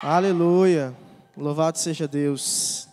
Aleluia. Louvado seja Deus.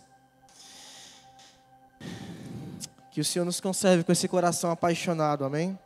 Que o Senhor nos conserve com esse coração apaixonado, amém?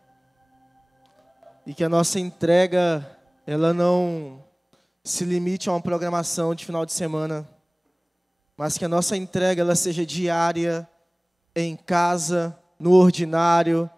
E que a nossa entrega, ela não se limite a uma programação de final de semana, mas que a nossa entrega ela seja diária, em casa, no ordinário,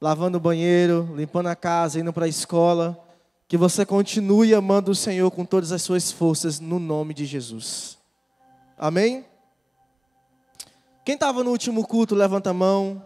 lavando o banheiro, limpando a casa, indo para a escola que você continue amando o Senhor com todas as suas forças, no nome de Jesus. Amém? Quem estava no último culto, levanta a mão.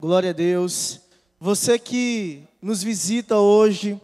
Glória a Deus. Você que nos visita hoje,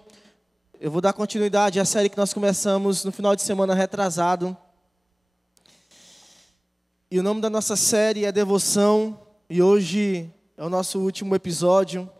eu vou dar continuidade à série que nós começamos no final de semana retrasado. E o nome da nossa série é Devoção, e hoje é o nosso último episódio.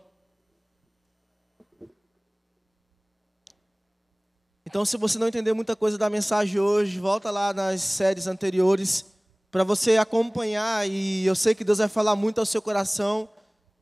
Então, se você não entendeu muita coisa da mensagem hoje, volta lá nas séries anteriores para você acompanhar. E eu sei que Deus vai falar muito ao seu coração,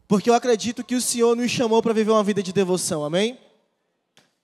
porque eu acredito que o Senhor nos chamou para viver uma vida de devoção, amém?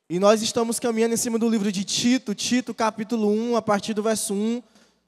E nós estamos caminhando em cima do livro de Tito, Tito capítulo 1, a partir do verso 1.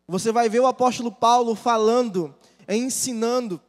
Você vai ver o apóstolo Paulo falando, ensinando,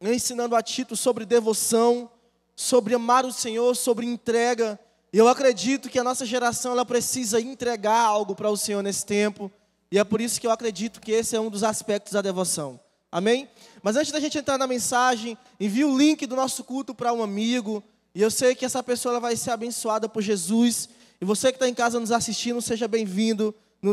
ensinando a Tito sobre devoção, sobre amar o Senhor, sobre entrega. E eu acredito que a nossa geração ela precisa entregar algo para o Senhor nesse tempo. E é por isso que eu acredito que esse é um dos aspectos da devoção. Amém? Mas antes da gente entrar na mensagem, envie o link do nosso culto para um amigo. E eu sei que essa pessoa vai ser abençoada por Jesus. E você que está em casa nos assistindo, seja bem-vindo no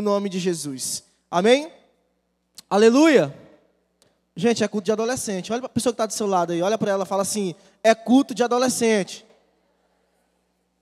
nome de Jesus. Amém? Aleluia! Gente, é culto de adolescente. Olha para a pessoa que está do seu lado aí, olha para ela e fala assim: é culto de adolescente.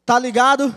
Tá ligado?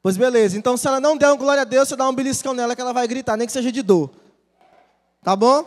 Pois beleza. Então, se ela não der um glória a Deus, você dá um beliscão nela que ela vai gritar, nem que seja de dor. Tá bom?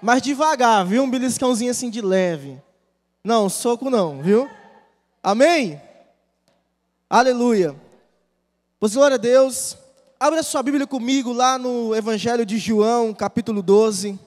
Mas devagar, viu? Um beliscãozinho assim de leve. Não, soco não, viu? Amém? Aleluia. Pois glória a Deus. Abra sua Bíblia comigo lá no Evangelho de João, capítulo 12.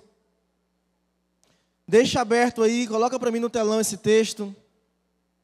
Deixa aberto aí, coloca para mim no telão esse texto.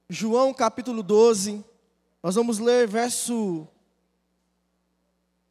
João capítulo 12, nós vamos ler verso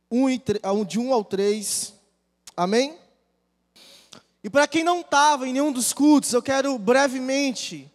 1 ah, de 1 ao 3. Amém? E para quem não estava em nenhum dos cultos, eu quero brevemente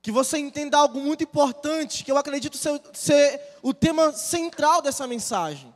que você entenda algo muito importante, que eu acredito ser, ser o tema central dessa mensagem.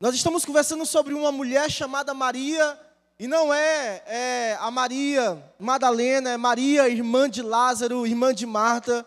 Nós estamos conversando sobre uma mulher chamada Maria, e não é, é a Maria Madalena, é Maria, irmã de Lázaro, irmã de Marta.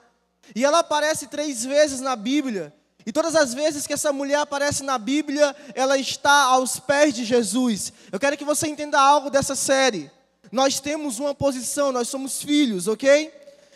E ela aparece três vezes na Bíblia. E todas as vezes que essa mulher aparece na Bíblia, ela está aos pés de Jesus. Eu quero que você entenda algo dessa série. Nós temos uma posição, nós somos filhos, ok?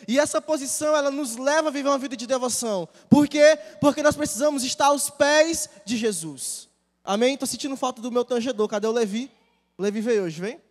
E essa posição, ela nos leva a viver uma vida de devoção. Por quê? Porque nós precisamos estar aos pés de Jesus. Amém? Estou sentindo falta do meu tangedor. Cadê o Levi? O Levi veio hoje, vem?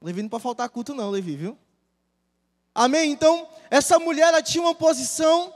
O Levi não pode faltar culto não, Levi, viu? Amém? Então, essa mulher ela tinha uma posição,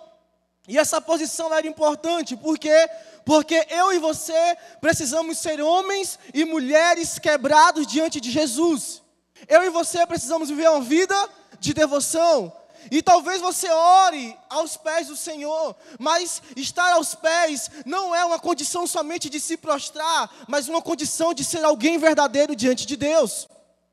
e essa posição era importante, por quê? Porque eu e você precisamos ser homens e mulheres quebrados diante de Jesus. Eu e você precisamos viver uma vida de devoção. E talvez você ore aos pés do Senhor, mas estar aos pés não é uma condição somente de se prostrar, mas uma condição de ser alguém verdadeiro diante de Deus.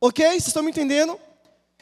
Ok? Vocês estão me entendendo?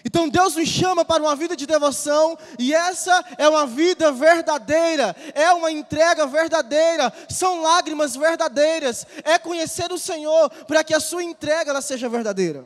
Então Deus nos chama para uma vida de devoção, e essa é uma vida verdadeira, é uma entrega verdadeira, são lágrimas verdadeiras, é conhecer o Senhor para que a sua entrega ela seja verdadeira.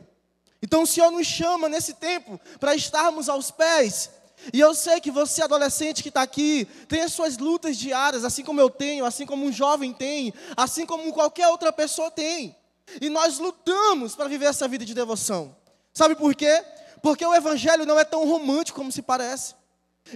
Então o Senhor nos chama nesse tempo para estarmos aos pés. E eu sei que você, adolescente que está aqui, tem as suas lutas diárias, assim como eu tenho, assim como um jovem tem, assim como qualquer outra pessoa tem. E nós lutamos para viver essa vida de devoção. Sabe por quê? Porque o evangelho não é tão romântico como se parece.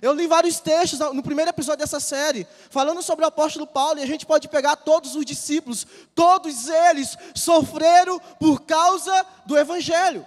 Eu li vários textos no primeiro episódio dessa série, falando sobre o apóstolo Paulo, e a gente pode pegar todos os discípulos, todos eles sofreram por causa do evangelho.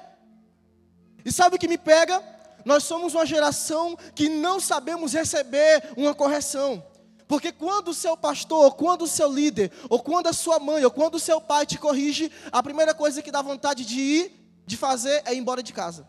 E sabe o que me pega? Nós somos uma geração que não sabemos receber uma correção. Porque quando o seu pastor, ou quando o seu líder, ou quando a sua mãe, ou quando o seu pai te corrige, a primeira coisa que dá vontade de ir, de fazer, é ir embora de casa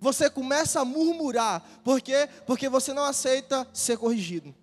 você começa a murmurar. Por quê? Porque você não aceita ser corrigido.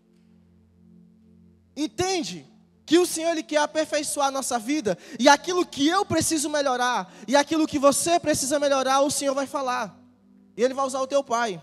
Entende? que o Senhor ele quer aperfeiçoar a nossa vida e aquilo que eu preciso melhorar e aquilo que você precisa melhorar, o Senhor vai falar. E ele vai usar o teu pai,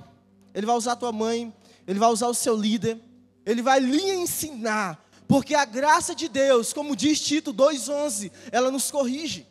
ele vai usar a tua mãe, ele vai usar o seu líder, ele vai lhe ensinar, porque a graça de Deus, como diz Tito 2:11, ela nos corrige.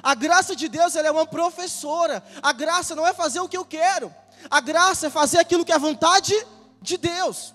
A graça de Deus ela é uma professora. A graça não é fazer o que eu quero. A graça é fazer aquilo que é a vontade de Deus.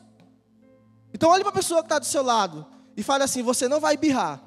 Então olhe para a pessoa que está do seu lado e fale assim: você não vai birrar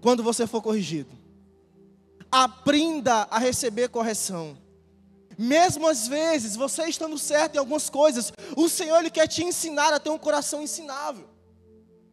quando você for corrigido. Aprenda a receber correção. Mesmo às vezes, você estando certo em algumas coisas, o Senhor ele quer te ensinar a ter um coração ensinável.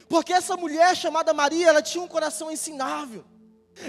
Porque essa mulher chamada Maria, ela tinha um coração ensinável.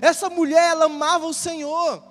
Essa mulher, ela amava o Senhor.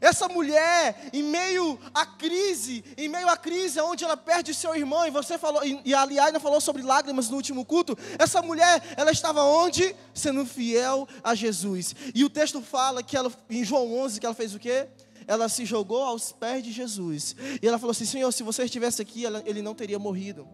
Essa mulher, em meio à crise, em meio à crise onde ela perde seu irmão, e você falou, e, e a falou sobre lágrimas no último culto, essa mulher, ela estava onde? Sendo fiel a Jesus. E o texto fala que ela, em João 11, que ela fez o quê? Ela se jogou aos pés de Jesus. E ela falou assim: Senhor, se você estivesse aqui, ela, ele não teria morrido.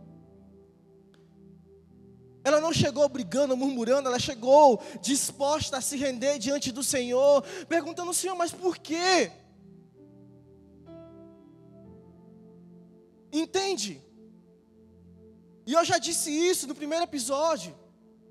Ela não chegou brigando, murmurando, ela chegou disposta a se render diante do Senhor, perguntando: Senhor, mas por quê? Entende? E eu já disse isso no primeiro episódio,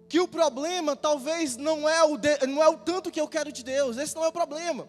que o problema talvez não é o, de, não é o tanto que eu quero de Deus, esse não é o problema.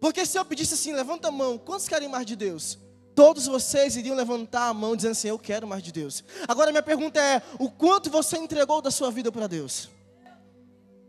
Porque se eu pedisse assim, levanta a mão, quantos querem mais de Deus? Todos vocês iriam levantar a mão dizendo assim: Eu quero mais de Deus. Agora, minha pergunta é: o quanto você entregou da sua vida para Deus?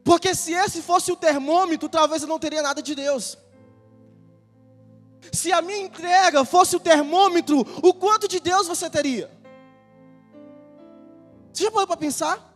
Porque se esse fosse o termômetro, talvez eu não teria nada de Deus. Se a minha entrega fosse o termômetro, o quanto de Deus você teria? Você já parou para pensar?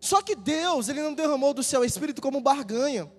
Só que Deus, Ele não derramou do seu espírito como barganha.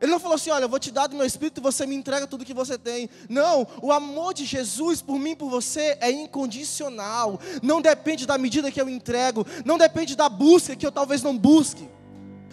Ele não falou assim: olha, eu vou te dar do meu espírito e você me entrega tudo que você tem. Não, o amor de Jesus por mim, por você é incondicional. Não depende da medida que eu entrego, não depende da busca que eu talvez não busque.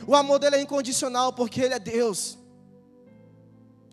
O amor dele é incondicional porque ele é Deus.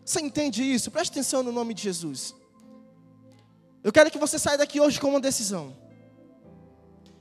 Você entende isso? Preste atenção no nome de Jesus. Eu quero que você saia daqui hoje com uma decisão.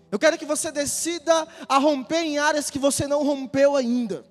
Eu quero que você decida a romper em áreas que você não rompeu ainda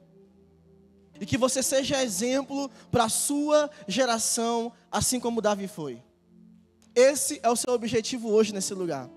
e que você seja exemplo para a sua geração, assim como Davi foi. Esse é o seu objetivo hoje nesse lugar.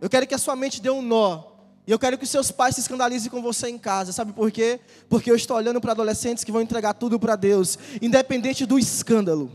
Eu quero que a sua mente dê um nó. E eu quero que os seus pais se escandalizem com você em casa. Sabe por quê? Porque eu estou olhando para adolescentes que vão entregar tudo para Deus, independente do escândalo.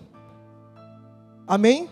Amém?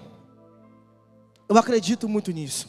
Eu acredito muito nisso.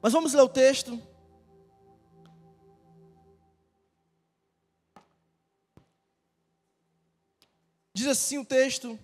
Mas vamos ler o texto. Diz assim o texto: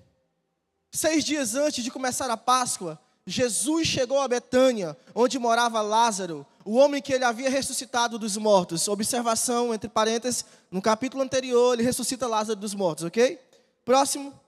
Seis dias antes de começar a Páscoa, Jesus chegou a Betânia, onde morava Lázaro, o homem que ele havia ressuscitado dos mortos. Observação, entre parênteses, no capítulo anterior, ele ressuscita Lázaro dos mortos, ok? Próximo.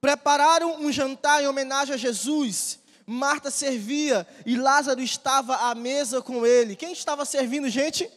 Prepararam um jantar em homenagem a Jesus. Marta servia e Lázaro estava à mesa com ele. Quem estava servindo, gente?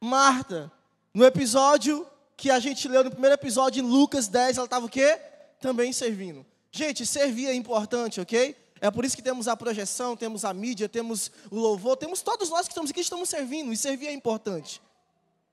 Marta. No episódio que a gente leu no primeiro episódio em Lucas 10, ela estava o quê? Também servindo. Gente, servir é importante, ok? É por isso que temos a projeção, temos a mídia, temos o louvor, temos todos nós que estamos aqui, estamos servindo, e servir é importante.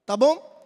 Tá bom?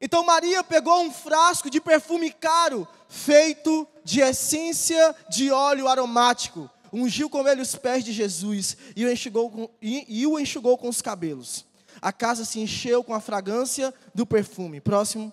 Então Maria pegou um frasco de perfume caro, feito de essência de óleo aromático, ungiu com ele os pés de Jesus e o enxugou com, e, e o enxugou com os cabelos a casa se encheu com a fragrância do perfume. Próximo.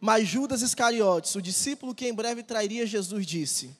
Mas Judas Iscariotes, o discípulo que em breve trairia Jesus, disse: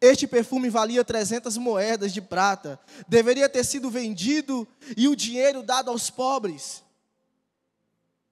Este perfume valia 300 moedas de prata, deveria ter sido vendido e o dinheiro dado aos pobres.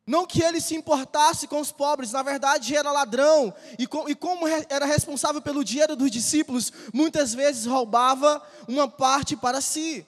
Não que ele se importasse com os pobres, na verdade era ladrão, e, com, e como era responsável pelo dinheiro dos discípulos, muitas vezes roubava uma parte para si.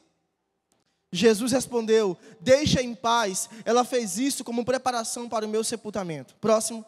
Jesus respondeu: Deixa em paz, ela fez isso como preparação para o meu sepultamento. Próximo.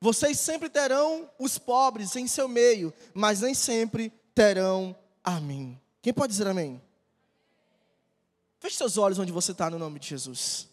Vocês sempre terão os pobres em seu meio, mas nem sempre terão a mim. Quem pode dizer amém? Feche seus olhos onde você está, no nome de Jesus.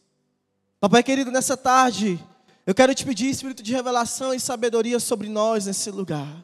Papai querido, nessa tarde, eu quero te pedir espírito de revelação e sabedoria sobre nós nesse lugar.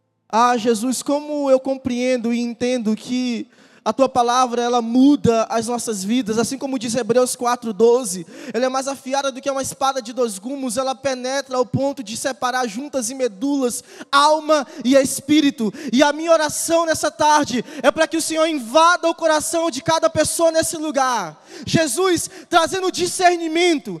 Ah, Jesus, como eu compreendo e entendo que a tua palavra, ela muda as nossas vidas, assim como diz Hebreus 4:12. Ela é mais afiada do que uma espada de dois gumes, ela penetra ao ponto de separar juntas e medulas, alma e espírito. E a minha oração nessa tarde é para que o Senhor invada o coração de cada pessoa nesse lugar. Jesus trazendo discernimento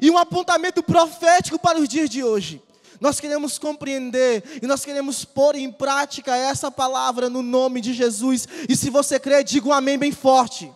e um apontamento profético para os dias de hoje. Nós queremos compreender e nós queremos pôr em prática essa palavra no nome de Jesus. E se você crê, diga um amém bem forte.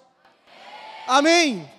Amém.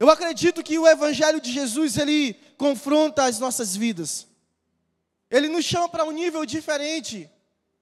Eu acredito que o evangelho de Jesus ele confronta as nossas vidas. Ele nos chama para um nível diferente,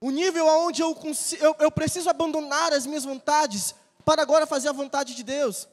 um nível onde eu, eu, eu preciso abandonar as minhas vontades para agora fazer a vontade de Deus.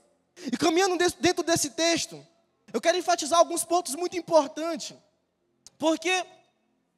E caminhando dentro desse texto, eu quero enfatizar alguns pontos muito importantes. Porque,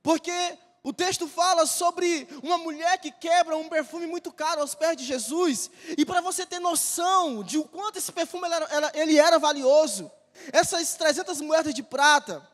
porque o texto fala sobre uma mulher que quebra um perfume muito caro aos pés de Jesus. E para você ter noção de o quanto esse perfume era, era, ele era valioso, essas 300 moedas de prata,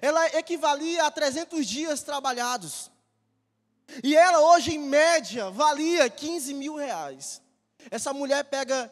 ela equivalia a 300 dias trabalhados. E ela hoje, em média, valia 15 mil reais. Essa mulher pega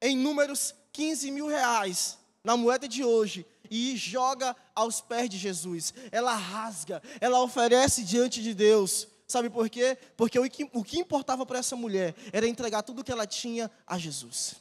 em números 15 mil reais na moeda de hoje e joga aos pés de Jesus. Ela rasga, ela oferece diante de Deus. Sabe por quê? Porque o que, o que importava para essa mulher era entregar tudo que ela tinha a Jesus.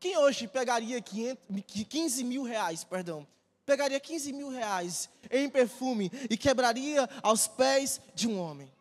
Quem hoje pegaria 500, 15 mil reais, perdão, pegaria 15 mil reais em perfume e quebraria aos pés de um homem?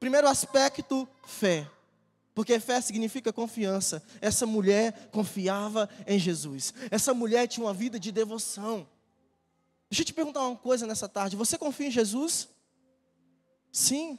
Primeiro aspecto, fé. Porque fé significa confiança. Essa mulher confiava em Jesus. Essa mulher tinha uma vida de devoção. Deixa eu te perguntar uma coisa nessa tarde. Você confia em Jesus? Sim.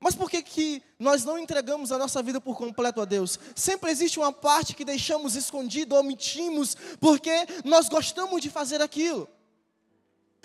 Mas por que, que nós não entregamos a nossa vida por completo a Deus? Sempre existe uma parte que deixamos escondida, omitimos, porque nós gostamos de fazer aquilo.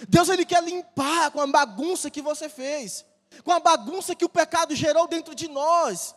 Deus ele quer limpar com a bagunça que você fez, com a bagunça que o pecado gerou dentro de nós.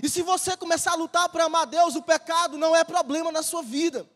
E se você começar a lutar para amar Deus, o pecado não é problema na sua vida.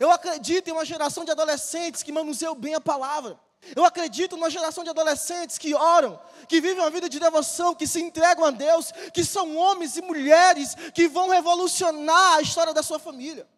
Eu acredito em uma geração de adolescentes que manuseiam bem a palavra. Eu acredito numa geração de adolescentes que oram, que vivem uma vida de devoção, que se entregam a Deus, que são homens e mulheres que vão revolucionar a história da sua família.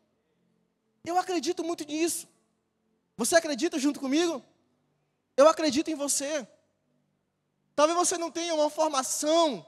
Eu acredito muito nisso. Você acredita junto comigo? Eu acredito em você. Talvez você não tenha uma formação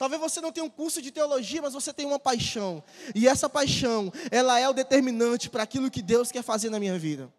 Talvez você não tenha um curso de teologia, mas você tem uma paixão. E essa paixão, ela é o determinante para aquilo que Deus quer fazer na minha vida.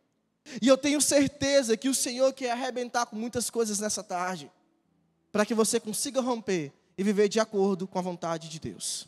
E eu tenho certeza que o Senhor quer arrebentar com muitas coisas nessa tarde, para que você consiga romper e viver de acordo com a vontade de Deus.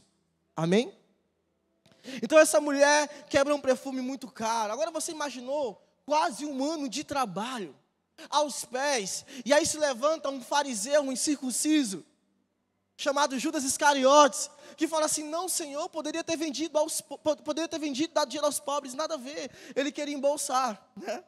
Amém? Então essa mulher quebra um perfume muito caro. Agora você imaginou quase um ano de trabalho aos pés, e aí se levanta um fariseu, um incircunciso, chamado Judas Iscariotes, que fala assim: "Não, Senhor, poderia ter vendido aos, poderia ter vendido dado dinheiro aos pobres, nada a ver. Ele queria embolsar, né?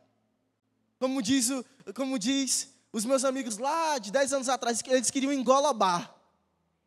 Como diz, como diz os meus amigos lá de 10 anos atrás, eles queriam engolobar.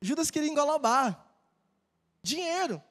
Judas queria engolobar dinheiro,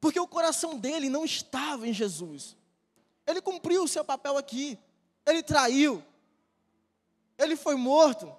porque o coração dele não estava em Jesus. Ele cumpriu o seu papel aqui. Ele traiu. Ele foi morto.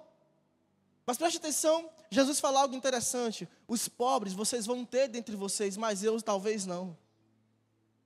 Mas preste atenção, Jesus fala algo interessante. Os pobres vocês vão ter dentre vocês, mas eu talvez não.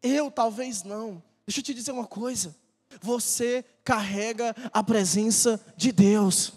Eu talvez não. Deixa eu te dizer uma coisa. Você carrega a presença de Deus.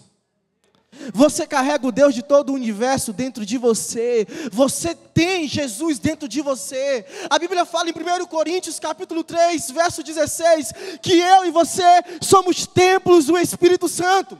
Você carrega o Deus de todo o universo dentro de você. Você tem Jesus dentro de você. A Bíblia fala em 1 Coríntios, capítulo 3, verso 16, que eu e você somos templos do Espírito Santo.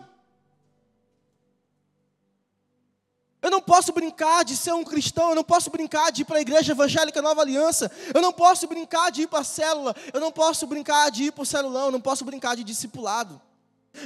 Eu não posso brincar de ser um cristão, eu não posso brincar de ir para a igreja evangélica Nova Aliança, eu não posso brincar de ir para a célula, eu não posso brincar de ir para o celulão, eu não posso brincar de discipulado.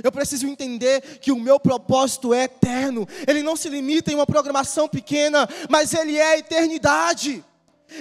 Eu preciso entender que o meu propósito é eterno, ele não se limita em uma programação pequena, mas ele é a eternidade.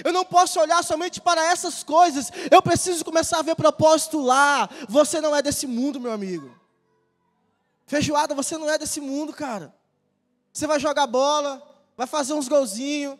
Eu não posso olhar somente para essas coisas, eu preciso começar a ver propósito lá. Você não é desse mundo, meu amigo. Feijoada, você não é desse mundo, cara. Você vai jogar bola, vai fazer uns golzinhos,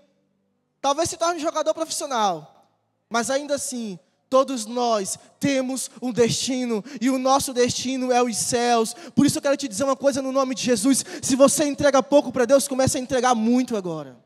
talvez se torne jogador profissional, mas ainda assim, Todos nós temos um destino e o nosso destino é os céus. Por isso eu quero te dizer uma coisa no nome de Jesus: se você entrega pouco para Deus, comece a entregar muito agora.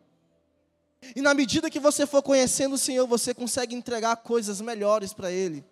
E na medida que você for conhecendo o Senhor, você consegue entregar coisas melhores para Ele,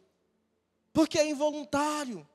porque é involuntário.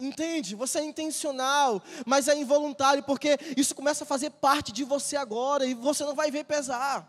Entende? Você é intencional, mas é involuntário, porque isso começa a fazer parte de você agora e você não vai ver pesar.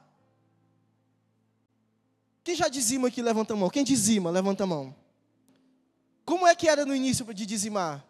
Quem já dizima aqui, levanta a mão. Quem dizima, levanta a mão. Como é que era no início de dizimar?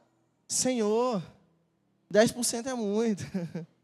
Senhor, 10% é muito.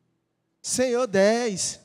Senhor, 10.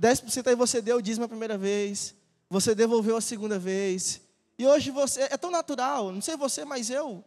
10% aí você deu o dízimo a primeira vez. Você devolveu a segunda vez. E hoje você. É tão natural, não sei você, mas eu.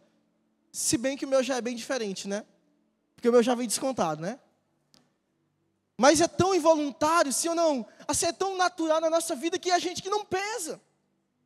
Se bem que o meu já é bem diferente, né? Porque o meu já vem descontado, né? Mas é tão involuntário, sim ou não? Assim, é tão natural na nossa vida que a gente que não pesa.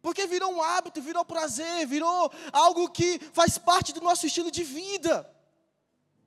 Porque virou um hábito, virou prazer, virou algo que faz parte do nosso estilo de vida.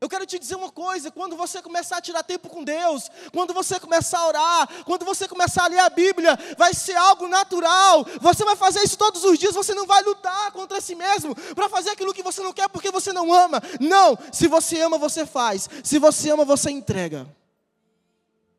Eu quero te dizer uma coisa: quando você começar a tirar tempo com Deus, quando você começar a orar, quando você começar a ler a Bíblia, vai ser algo natural. Você vai fazer isso todos os dias, você não vai lutar contra si mesmo para fazer aquilo que você não quer porque você não ama. Não, se você ama, você faz. Se você ama, você entrega.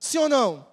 Sim ou não?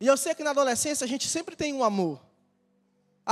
E eu sei que na adolescência a gente sempre tem um amor.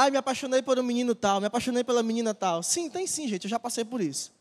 Ai, me apaixonei por um menino tal, me apaixonei pela menina tal. Sim, tem sim, gente, eu já passei por isso.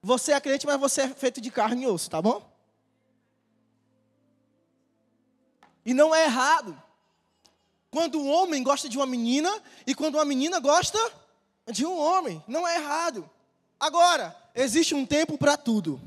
Você é crente, mas você é feito de carne e osso, tá bom? E não é errado. Quando um homem gosta de uma menina e quando uma menina gosta de um homem, não é errado. Agora, existe um tempo para tudo.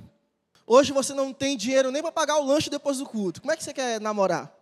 Hoje você não tem dinheiro nem para pagar o lanche depois do culto. Como é que você quer namorar?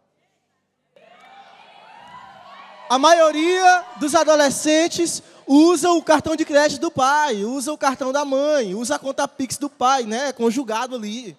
A maioria dos adolescentes usa o cartão de crédito do pai, usa o cartão da mãe, usa a conta Pix do pai, né? Conjugado ali.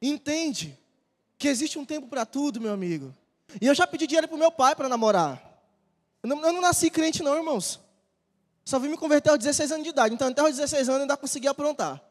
Entende que existe um tempo para tudo, meu amigo. E eu já pedi dinheiro para o meu pai para namorar. Eu não, eu não, nasci crente, não, irmãos. Só vim me converter aos 16 anos de idade. Então, até aos 16 anos, eu ainda consegui aprontar.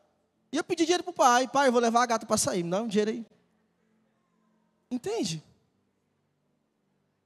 E eu pedi dinheiro para o pai. Pai, eu vou levar a gata para sair. Me dá um dinheiro aí. Entende?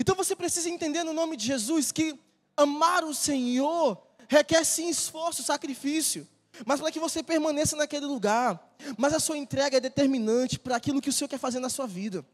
Então você precisa entender no nome de Jesus que amar o Senhor requer sim esforço, sacrifício. Mas para que você permaneça naquele lugar. Mas a sua entrega é determinante para aquilo que o Senhor quer fazer na sua vida.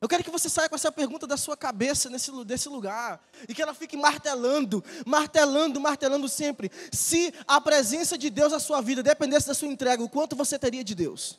Eu quero que você saia com essa pergunta da sua cabeça nesse, desse lugar. E que ela fique martelando, martelando, martelando sempre. Se a presença de Deus na sua vida dependesse da sua entrega, o quanto você teria de Deus?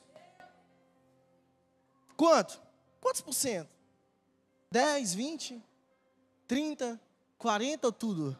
Quanto? Quantos por cento? 10, 20, 30, 40 ou tudo?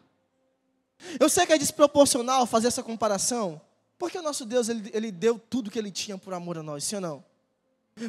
Eu sei que é desproporcional fazer essa comparação, porque o nosso Deus, ele, ele deu tudo que ele tinha por amor a nós, sim ou não?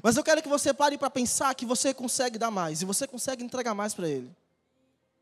Mas eu quero que você pare para pensar que você consegue dar mais e você consegue entregar mais para Ele.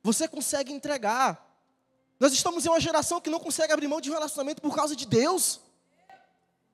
Você consegue entregar. Nós estamos em uma geração que não consegue abrir mão de um relacionamento por causa de Deus.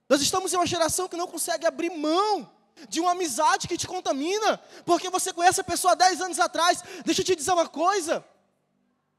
Nós estamos em uma geração que não consegue abrir mão de uma amizade que te contamina, porque você conhece a pessoa há 10 anos atrás. Deixa eu te dizer uma coisa.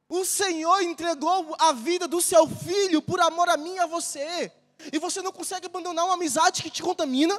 O Senhor entregou a vida do seu filho por amor a mim e a você. E você não consegue abandonar uma amizade que te contamina.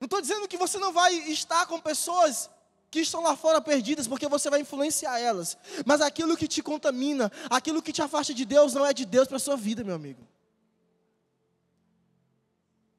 Não estou dizendo que você não vai estar com pessoas que estão lá fora perdidas, porque você vai influenciar elas. Mas aquilo que te contamina, aquilo que te afasta de Deus, não é de Deus para a sua vida, meu amigo.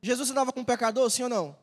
Jesus andava com um pecador, sim ou não?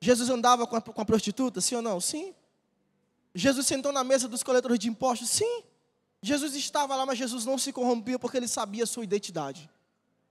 Jesus andava com a, com a prostituta, sim ou não? Sim. Jesus sentou na mesa dos coletores de impostos, sim. Jesus estava lá, mas Jesus não se corrompia porque ele sabia a sua identidade.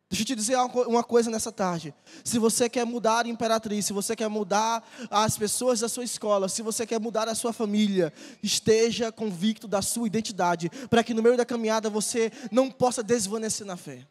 Deixa eu te dizer uma coisa nessa tarde. Se você quer mudar a imperatriz, se você quer mudar as pessoas da sua escola, se você quer mudar a sua família, esteja convicto da sua identidade, para que no meio da caminhada você não possa desvanecer na fé.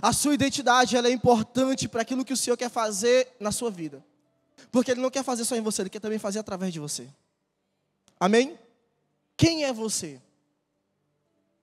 A sua identidade ela é importante para aquilo que o Senhor quer fazer na sua vida. Porque Ele não quer fazer só em você, Ele quer também fazer através de você. Amém? Quem é você?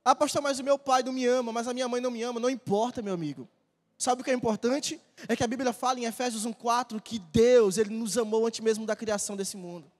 Ah, pastor, mas o meu pai não me ama, mas a minha mãe não me ama. Não importa, meu amigo. Sabe o que é importante? É que a Bíblia fala em Efésios 1,4 que Deus, Ele nos amou antes mesmo da criação desse mundo.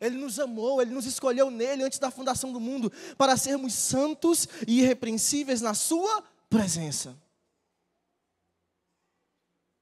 Ele nos amou, Ele nos escolheu nele antes da fundação do mundo para sermos santos e irrepreensíveis na Sua presença.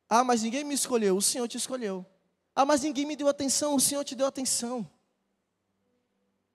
Ah, mas ninguém me escolheu, o Senhor te escolheu. Ah, mas ninguém me deu atenção, o Senhor te deu atenção.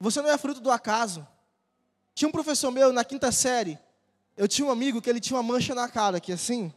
Você não é fruto do acaso. Tinha um professor meu na quinta série, eu tinha um amigo que ele tinha uma mancha na cara, aqui assim,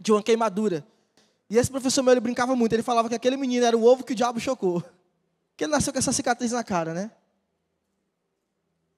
de uma queimadura. E esse professor meu, ele brincava muito, ele falava que aquele menino era o ovo que o diabo chocou. Que ele nasceu com essa cicatriz na cara, né?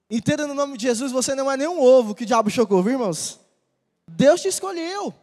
Entenda no nome de Jesus, você não é nem um ovo que o diabo chocou, viu, irmãos? Deus te escolheu.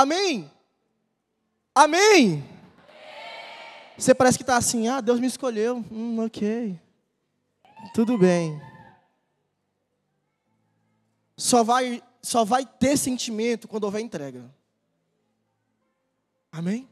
Amém? Amém? Você parece que está assim, ah, Deus me escolheu. Hum, ok. Tudo bem. Só vai, só vai ter sentimento quando houver entrega. Amém?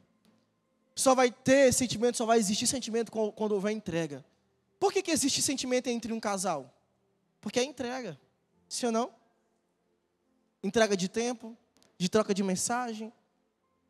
Só vai ter sentimento, só vai existir sentimento quando houver entrega. Por que, que existe sentimento entre um casal? Porque é entrega. Sim ou não? Entrega de tempo, de troca de mensagem.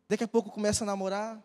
Daqui a pouco começa a namorar.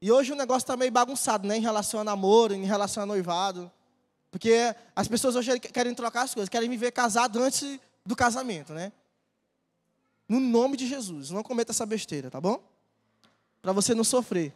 E hoje o negócio está meio bagunçado, né? Em relação a namoro, em relação a noivado. Porque as pessoas hoje querem trocar as coisas, querem me ver casado antes do casamento, né? No nome de Jesus, não cometa essa besteira, tá bom? Para você não sofrer.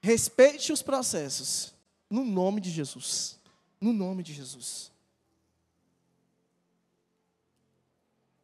Respeite os processos. No nome de Jesus. No nome de Jesus.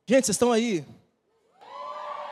Gente, vocês estão aí?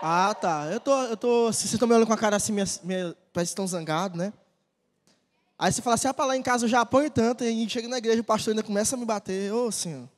Ah, tá. Eu tô, eu tô. Vocês estão me olhando com a cara assim, minha, minha, parece que estão zangados, né? Aí você fala assim, ah, para lá em casa eu já apanho tanto, e chega na igreja, o pastor ainda começa a me bater. Ô, oh, Senhor.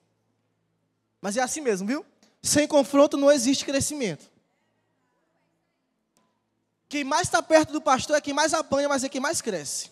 Mas é assim mesmo, viu? Sem confronto não existe crescimento. Quem mais está perto do pastor é quem mais apanha, mas é quem mais cresce.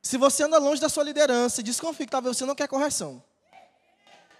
Se você anda longe da sua liderança, desconfie que talvez você não quer correção.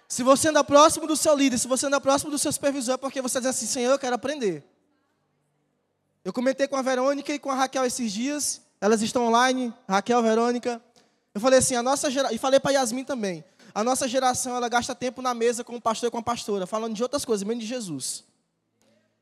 Se você anda próximo do seu líder, se você anda próximo do seu supervisor, é porque você diz assim, Senhor, eu quero aprender. Eu comentei com a Verônica e com a Raquel esses dias, elas estão online, Raquel, Verônica. Eu falei assim, a nossa geração, e falei para Yasmin também, a nossa geração, ela gasta tempo na mesa com o pastor e com a pastora, falando de outras coisas, menos de Jesus.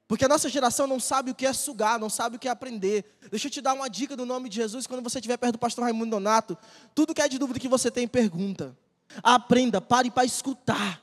Porque a nossa geração não sabe o que é sugar, não sabe o que é aprender. Deixa eu te dar uma dica do nome de Jesus, quando você estiver perto do pastor Raimundo Donato, tudo que é de dúvida que você tem, pergunta. Aprenda, pare para escutar.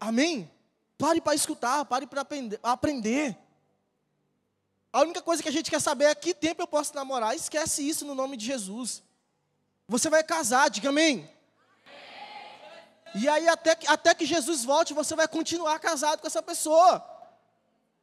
Amém? Pare para escutar, pare para aprender. A única coisa que a gente quer saber é que tempo eu posso namorar. Esquece isso no nome de Jesus. Você vai casar, diga amém. E aí, até que, até que Jesus volte, você vai continuar casado com essa pessoa.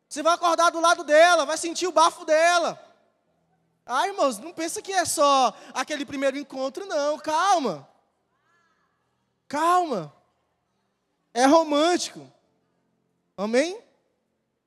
Você vai acordar do lado dela, vai sentir o bafo dela. Ah, irmãos, não pensa que é só aquele primeiro encontro, não. Calma. Calma. É romântico. Amém?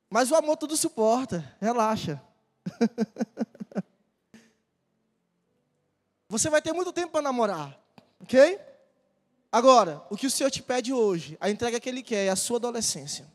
Mas o amor tudo suporta. Relaxa. Você vai ter muito tempo para namorar. Ok? Agora, o que o Senhor te pede hoje, a entrega que Ele quer é a sua adolescência.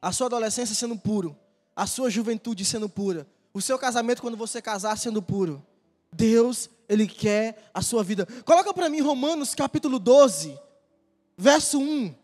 A sua adolescência sendo puro. A sua juventude sendo pura. O seu casamento, quando você casar, sendo puro. Deus, Ele quer a sua vida. Coloca para mim Romanos capítulo 12, verso 1.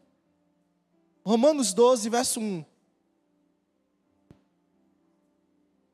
Romanos 12, verso 1.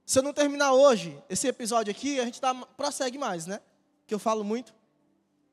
Se eu não terminar hoje esse episódio aqui, a gente tá, prossegue mais, né? Que eu falo muito.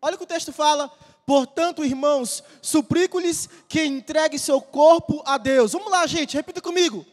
Olha o que o texto fala. Portanto, irmãos, suplico-lhes que entregue seu corpo a Deus. Vamos lá, gente, repita comigo.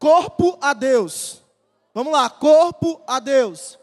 Corpo a Deus. Vamos lá, corpo a Deus.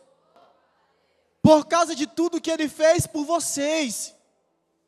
Por causa de tudo que ele fez por vocês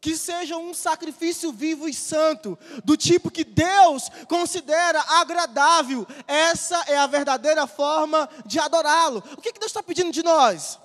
que seja um sacrifício vivo e santo, do tipo que Deus considera agradável. Essa é a verdadeira forma de adorá-lo. O que, Deus está pedindo de nós?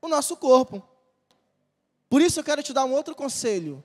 O nosso corpo. Por isso eu quero te dar um outro conselho.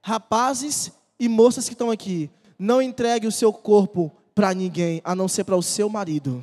Rapazes e moças que estão aqui, não entregue o seu corpo para ninguém, a não ser para o seu marido.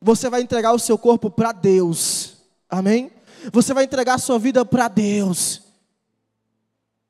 Você vai entregar o seu corpo para Deus. Amém? Você vai entregar a sua vida para Deus.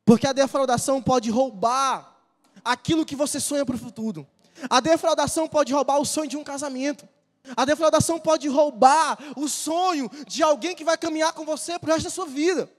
Porque a defraudação pode roubar aquilo que você sonha para o futuro. A defraudação pode roubar o sonho de um casamento. A defraudação pode roubar o sonho de alguém que vai caminhar com você para o resto da sua vida.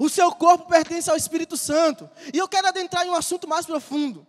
O seu corpo pertence ao Espírito Santo. E eu quero adentrar em um assunto mais profundo.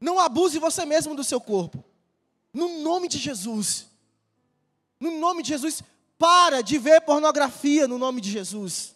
Não abuse você mesmo do seu corpo. No nome de Jesus. No nome de Jesus, para de ver pornografia no nome de Jesus.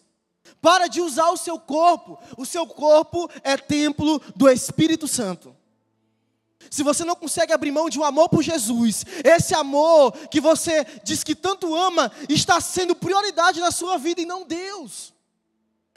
Para de usar o seu corpo. O seu corpo é templo do Espírito Santo. se você não consegue abrir mão de um amor por Jesus, esse amor que você diz que tanto ama, está sendo prioridade na sua vida e não Deus.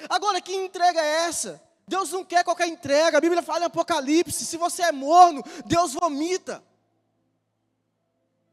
Agora, que entrega é essa? Deus não quer qualquer entrega. A Bíblia fala em Apocalipse: se você é morno, Deus vomita.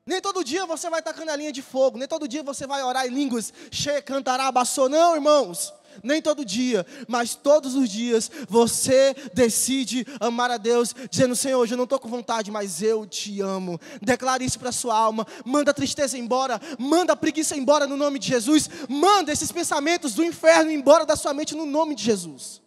Nem todo dia você vai estar canelinha de fogo, nem todo dia você vai orar em línguas, che, cantará, não, irmãos. Nem todo dia, mas todos os dias você decide amar a Deus, dizendo: Senhor, hoje eu não estou com vontade, mas eu te amo. Declare isso para a sua alma. Manda a tristeza embora, manda a preguiça embora no nome de Jesus. Manda esses pensamentos do inferno embora da sua mente no nome de Jesus.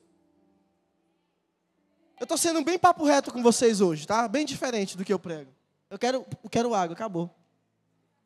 Eu estou sendo bem papo reto com vocês hoje, tá? Bem diferente do que eu prego. Eu quero, eu quero água, acabou.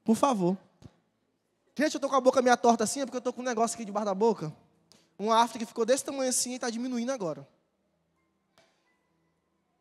Por favor. Gente, eu estou com a boca meio torta assim, é porque eu estou com um negócio aqui debaixo da boca. Um afta que ficou desse tamanho assim e está diminuindo agora.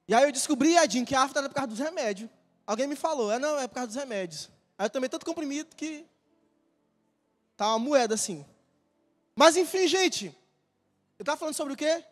E aí eu descobri, Edinho, que a afta era por causa dos remédios. Alguém me falou, é não, é por causa dos remédios. Aí eu tomei tanto comprimido que tá uma moeda assim. Mas enfim, gente, eu estava falando sobre o quê?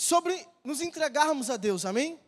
Sobre nos entregarmos a Deus, amém?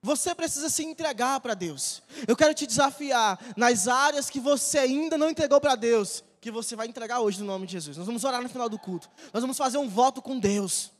Você precisa se entregar para Deus. Eu quero te desafiar nas áreas que você ainda não entregou para Deus, que você vai entregar hoje no nome de Jesus. Nós vamos orar no final do culto. Nós vamos fazer um voto com Deus.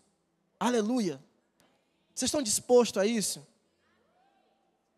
Aleluia. Vocês estão dispostos a isso?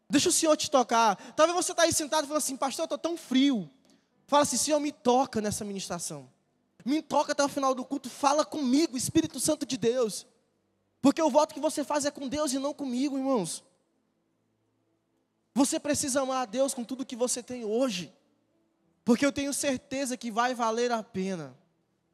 Deixa o Senhor te tocar. Talvez você está aí sentado falando assim, pastor, eu estou tão frio. Fala assim, Senhor, me toca nessa ministração. Me toca até o final do culto. Fala comigo, Espírito Santo de Deus. Porque o voto que você faz é com Deus e não comigo, irmãos. Você precisa amar a Deus com tudo que você tem hoje. Porque eu tenho certeza que vai valer a pena.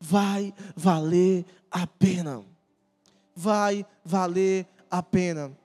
Vai valer a pena. Vai valer a pena.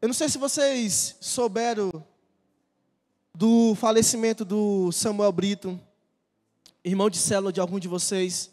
Eu não sei se vocês souberam do falecimento do Samuel Brito, irmão de célula de algum de vocês.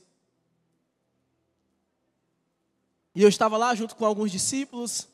E eu estava lá junto com alguns discípulos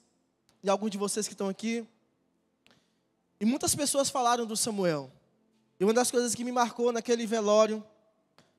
e alguns de vocês que estão aqui. E muitas pessoas falaram do Samuel. E uma das coisas que me marcou naquele velório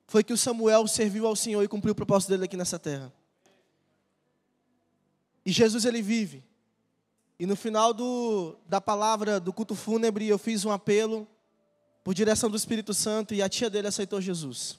foi que o Samuel serviu ao Senhor e cumpriu o propósito dele aqui nessa terra. E Jesus ele vive. E no final do, da palavra do culto fúnebre, eu fiz um apelo por direção do Espírito Santo e a tia dele aceitou Jesus.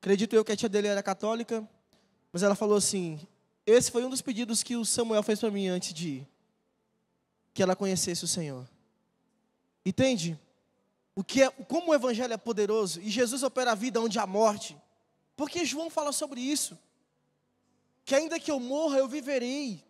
Acredito eu que a tia dele era católica, mas ela falou assim: esse foi um dos pedidos que o Samuel fez para mim antes de ir que ela conhecesse o Senhor. Entende? O que é, como o evangelho é poderoso e Jesus opera a vida onde há morte. Porque João fala sobre isso. Que ainda que eu morra, eu viverei.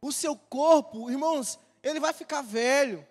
O seu corpo, irmãos, ele vai ficar velho.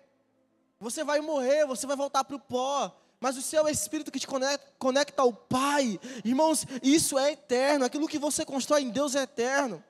Você vai morrer, você vai voltar para o pó. Mas o seu espírito que te conecta, ao Pai, irmãos, isso é eterno. Aquilo que você constrói em Deus é eterno.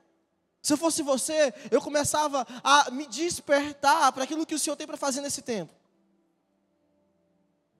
Se eu fosse você, eu começava a me despertar para aquilo que o Senhor tem para fazer nesse tempo.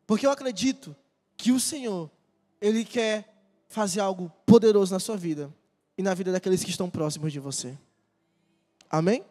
Porque eu acredito que o Senhor, Ele quer fazer algo poderoso na sua vida e na vida daqueles que estão próximos de você. Amém?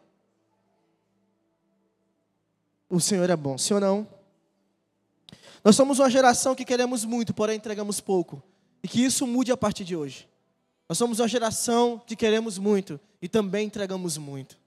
O Senhor é bom, ou não? Nós somos uma geração que queremos muito, porém entregamos pouco. E que isso mude a partir de hoje. Nós somos uma geração que queremos muito e também entregamos muito.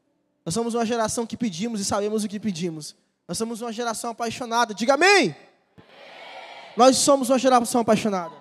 Nós somos uma geração que pedimos e sabemos o que pedimos. Nós somos uma geração apaixonada. Diga amém. Nós somos uma geração apaixonada.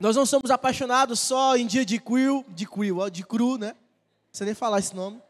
Nós não somos apaixonados só em dia de quil, de quil, de cru, né? Você nem falar esse nome.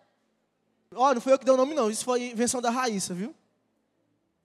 Ó, oh, não foi eu que dei o nome não, isso foi invenção da Raíssa, viu?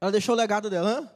Ela deixou o legado dela?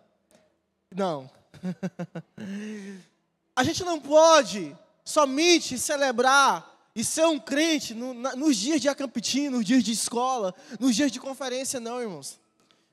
Não. A gente não pode somente celebrar e ser um crente no, na, nos dias de acampitim, nos dias de escola, nos dias de conferência, não, irmãos.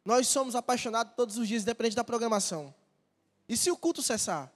Nós somos apaixonados todos os dias, independente da programação. E se o culto cessar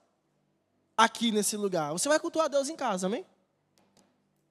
aqui nesse lugar, você vai cultuar Deus em casa, amém?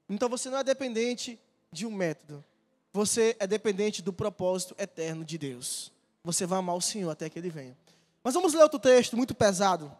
Então você não é dependente de um método. Você é dependente do propósito eterno de Deus. Você vai amar o Senhor até que Ele venha. Mas vamos ler outro texto muito pesado.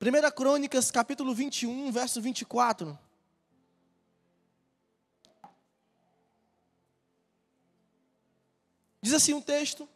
1 Crônicas, capítulo 21, verso 24. Diz assim um texto: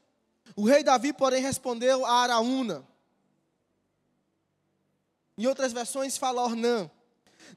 O rei Davi, porém, respondeu a Araúna. Em outras versões fala Ornã: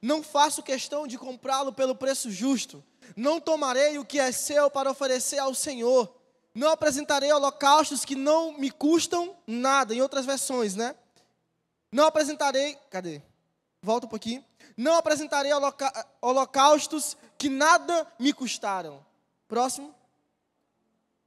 Não faço questão de comprá-lo pelo preço justo. Não tomarei o que é seu para oferecer ao Senhor. Não apresentarei holocaustos que não me custam nada. Em outras versões, né? Não apresentarei. Cadê? Volta um pouquinho. Não apresentarei holoca holocaustos que nada me custaram. Próximo.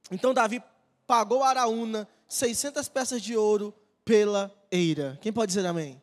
Então Davi pagou a Araúna 600 peças de ouro pela eira. Quem pode dizer amém?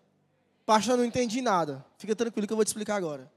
Pastor, não entendi nada. Fica tranquilo que eu vou te explicar agora.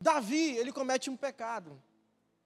Davi, ele comete um pecado.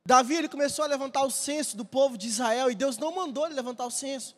Davi, ele começou a levantar o censo do povo de Israel e Deus não mandou ele levantar o censo.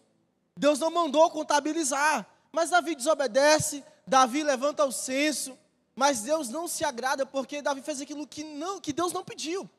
Deus não mandou contabilizar. Mas Davi desobedece, Davi levanta o censo, mas Deus não se agrada porque Davi fez aquilo que não, que Deus não pediu.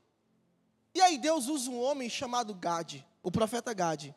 E aí Deus usa um homem chamado Gade, o profeta Gade.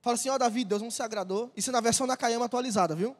Fala assim: Ó oh, Davi, Deus não se agradou. Isso é na versão da Caiama atualizada, viu?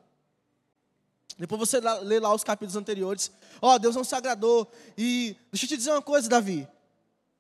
Depois você lê lá os capítulos anteriores. Ó, oh, Deus não se agradou. E deixa eu te dizer uma coisa, Davi.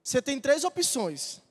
Você tem três opções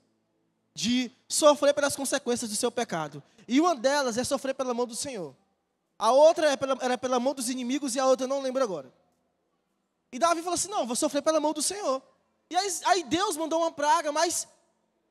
de sofrer pelas consequências do seu pecado. E uma delas é sofrer pela mão do Senhor. A outra é pela, era pela mão dos inimigos e a outra eu não lembro agora. E Davi falou assim: não, vou sofrer pela mão do Senhor. E aí, aí Deus mandou uma praga, mas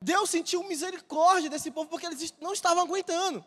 Deus sentiu misericórdia desse povo porque eles não estavam aguentando.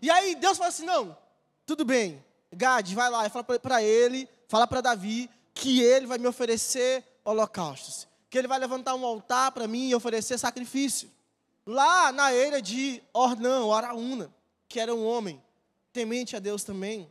E aí Deus falou assim: não, tudo bem, Gad, vai lá e fala para ele, fala para Davi, que ele vai me oferecer holocaustos. Que ele vai levantar um altar para mim e oferecer sacrifício. Lá na eira de Ornã, Araúna, que era um homem temente a Deus também.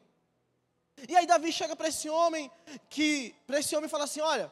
E aí Davi chega para esse homem, que para esse homem fala assim: olha,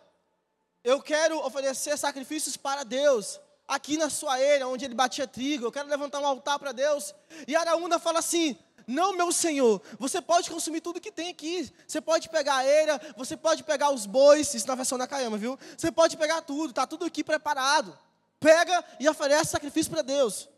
eu quero oferecer sacrifícios para Deus, aqui na sua eira, onde ele batia trigo, eu quero levantar um altar para Deus. E Araúna fala assim: não, meu senhor, você pode consumir tudo que tem aqui. Você pode pegar a eira, você pode pegar os bois, isso na versão da Caiama, viu? Você pode pegar tudo, está tudo aqui preparado. Pega e oferece sacrifício para Deus.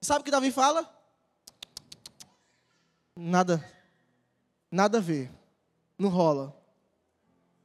Sabe o que Davi fala? Nada, nada a ver, não rola.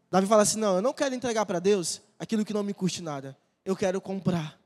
Davi fala assim: não, eu não quero entregar para Deus aquilo que não me custe nada. Eu quero comprar.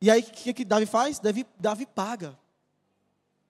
E aí o que, que Davi faz? Davi, Davi paga.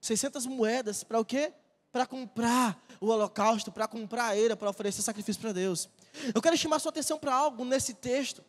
600 moedas para o quê? Para comprar o holocausto, para comprar a eira, para oferecer sacrifício para Deus. Eu quero chamar sua atenção para algo nesse texto.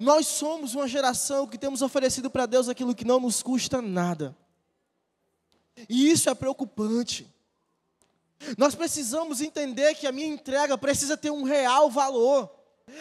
Nós somos uma geração que temos oferecido para Deus aquilo que não nos custa nada. E isso é preocupante. Nós precisamos entender que a minha entrega precisa ter um real valor.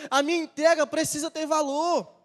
A minha entrega precisa ter valor.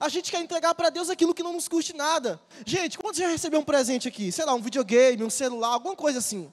A gente quer entregar para Deus aquilo que não nos custe nada. Gente, quando já recebeu um presente aqui? Sei lá, um videogame, um celular, alguma coisa assim.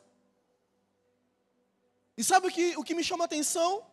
E sabe o que, o que me chama a atenção?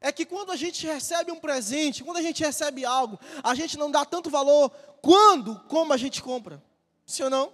É que quando a gente recebe um presente, quando a gente recebe algo, a gente não dá tanto valor quando, como a gente compra. Sim ou não?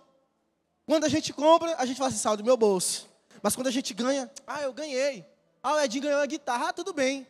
Quando a gente compra, a gente fala assim, sal do meu bolso. Mas quando a gente ganha, ah, eu ganhei. Ah, o Edinho ganhou a guitarra, ah, tudo bem.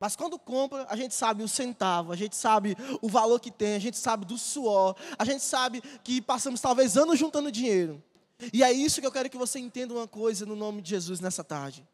Mas quando compra, a gente sabe o centavo, a gente sabe o valor que tem, a gente sabe do suor, a gente sabe que passamos talvez anos juntando dinheiro. E é isso que eu quero que você entenda uma coisa no nome de Jesus nessa tarde.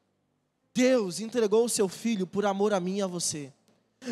Deus entregou o seu filho por amor a mim e a você.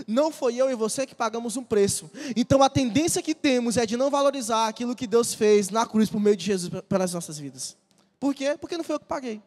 Não foi eu e você que pagamos um preço. Então a tendência que temos é de não valorizar aquilo que Deus fez na cruz por meio de Jesus pelas nossas vidas. Por quê? Porque não foi eu que paguei.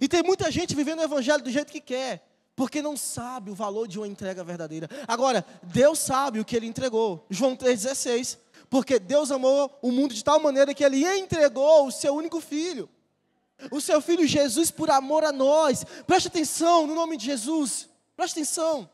E tem muita gente vivendo o evangelho do jeito que quer porque não sabe o valor de uma entrega verdadeira. Agora, Deus sabe o que ele entregou. João 3,16. Porque Deus amou o mundo de tal maneira que ele entregou o seu único filho. O seu filho Jesus por amor a nós. Preste atenção no nome de Jesus. Preste atenção.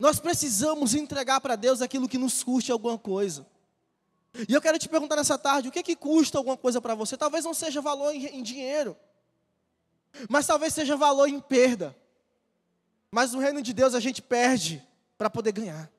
Nós precisamos entregar para Deus aquilo que nos custe alguma coisa. E eu quero te perguntar nessa tarde: o que, é que custa alguma coisa para você? Talvez não seja valor em, em dinheiro. Mas talvez seja valor em perda. Mas no reino de Deus a gente perde para poder ganhar.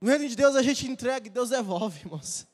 No reino de Deus a gente entrega e Deus devolve, irmãos.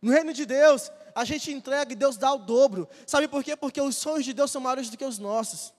No reino de Deus a gente entrega e Deus dá o dobro. Sabe por quê? Porque os sonhos de Deus são maiores do que os nossos.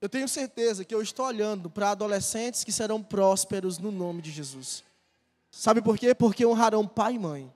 Eu tenho certeza que eu estou olhando para adolescentes que serão prósperos no nome de Jesus. Sabe por quê? Porque honrarão pai e mãe.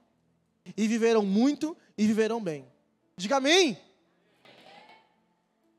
E viverão muito e viverão bem. Diga amém.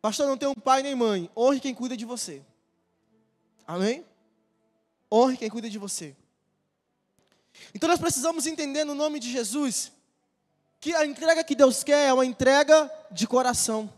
Pastor, não tem um pai nem mãe. Honre quem cuida de você. Amém? Honre quem cuida de você. Então nós precisamos entender no nome de Jesus que a entrega que Deus quer é uma entrega de coração.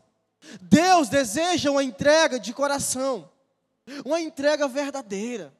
Deus deseja uma entrega de coração, uma entrega verdadeira.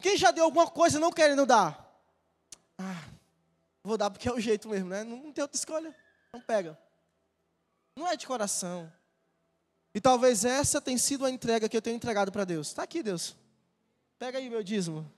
Quem já deu alguma coisa não querendo dar? Ah, vou dar porque é o jeito mesmo, né? Não tem outra escolha. Não pega. Não é de coração. E talvez essa tenha sido a entrega que eu tenho entregado para Deus. Está aqui, Deus. Pega aí meu dízimo.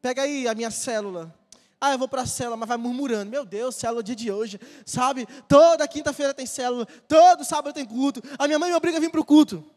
Pega aí a minha célula. Ah, eu vou para a célula, mas vai murmurando. Meu Deus, célula dia de hoje. Sabe? Toda quinta-feira tem célula. Todo sábado tem culto. A minha mãe me obriga a vir para o culto.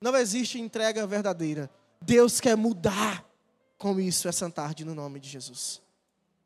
Não existe entrega verdadeira. Deus quer mudar com isso essa tarde no nome de Jesus.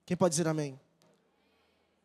Quem pode dizer amém?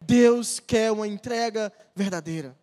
Deus quer uma entrega verdadeira.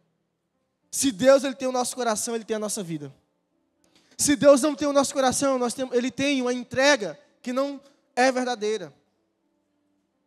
Se Deus ele tem o nosso coração, ele tem a nossa vida. Se Deus não tem o nosso coração, nós temos, ele tem uma entrega que não é verdadeira.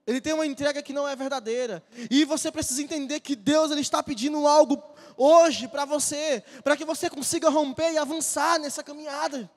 Ele tem uma entrega que não é verdadeira. E você precisa entender que Deus ele está pedindo algo hoje para você, para que você consiga romper e avançar nessa caminhada.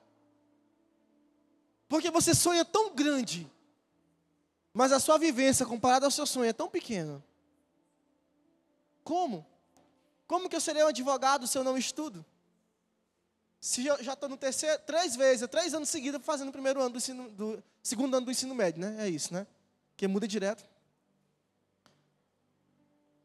Porque você sonha tão grande, mas a sua vivência comparada ao seu sonho é tão pequena. Como? Como que eu serei um advogado se eu não estudo? Se eu já estou no terceiro, três vezes, três anos seguidos fazendo o primeiro ano do ensino, do segundo ano do ensino médio, né? É isso, né? Que muda direto.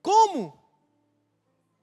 Como?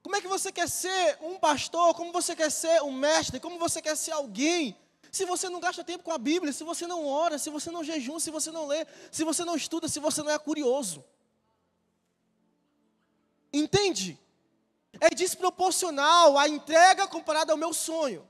Como é que você quer ser um pastor? Como você quer ser um mestre? Como você quer ser alguém se você não gasta tempo com a Bíblia, se você não ora, se você não jejum, se você não lê, se você não estuda, se você não é curioso. Entende? É desproporcional a entrega comparada ao meu sonho.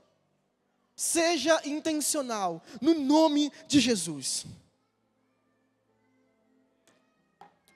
Seja intencional, no nome de Jesus.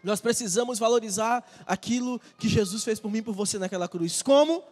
Nós precisamos valorizar aquilo que Jesus fez por mim e por você naquela cruz. Como?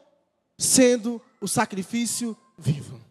Sendo o sacrifício vivo.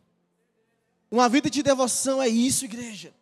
Uma vida de devoção é isso, igreja.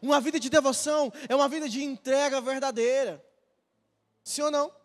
Uma vida de devoção é uma vida de entrega verdadeira. Sim ou não?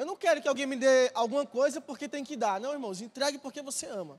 Eu não quero que alguém me dê alguma coisa porque tem que dar. Não, irmãos, entregue porque você ama.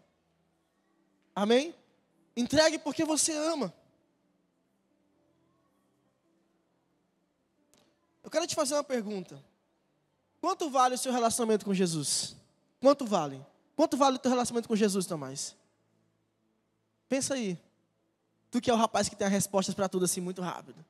Amém? Entregue porque você ama. Eu quero te fazer uma pergunta. Quanto vale o seu relacionamento com Jesus? Quanto vale? Quanto vale o teu relacionamento com Jesus, Tomás? Pensa aí. Tu que é o rapaz que tem as respostas para tudo assim muito rápido.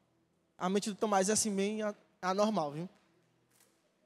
A mente do Tomás é assim bem anormal, viu?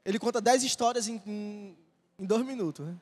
Ele conta dez histórias em, em, em dois minutos. Né?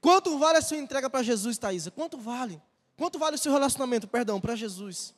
Quanto vale a sua entrega para Jesus, Thaisa? Quanto vale? Quanto vale o seu relacionamento, perdão, para Jesus?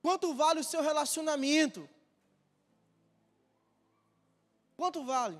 Quanto vale o seu relacionamento? Quanto vale?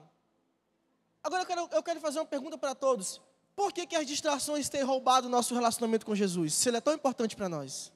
Agora eu quero, eu quero fazer uma pergunta para todos. Por que, que as distrações têm roubado o nosso relacionamento com Jesus, se ele é tão importante para nós?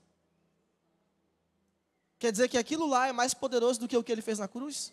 Quer dizer que aquilo lá é mais poderoso do que o que ele fez na cruz?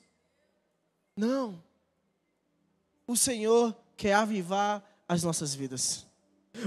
Não. O Senhor quer avivar as nossas vidas.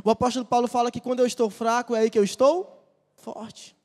O apóstolo Paulo fala que quando eu estou fraco é aí que eu estou forte.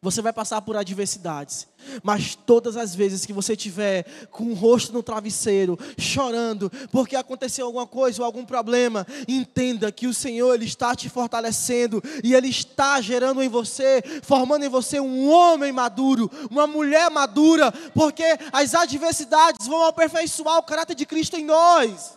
Você vai passar por adversidades, mas todas as vezes que você tiver com o rosto no travesseiro, chorando, porque aconteceu alguma coisa ou algum problema, entenda que o Senhor ele está te fortalecendo e ele está gerando em você, formando em você um homem maduro, uma mulher madura, porque as adversidades vão aperfeiçoar o caráter de Cristo em nós.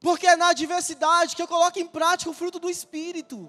Porque é na adversidade que eu coloco em prática o fruto do Espírito.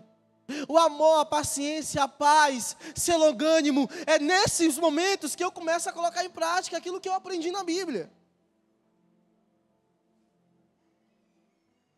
O amor, a paciência, a paz, ser longânimo, é nesses momentos que eu começo a colocar em prática aquilo que eu aprendi na Bíblia.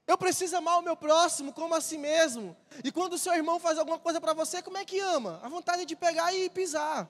Eu preciso amar o meu próximo como a si mesmo. E quando o seu irmão faz alguma coisa para você, como é que ama? A vontade é de pegar e pisar.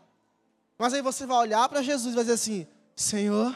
Mas aí você vai olhar para Jesus e vai dizer assim: Senhor,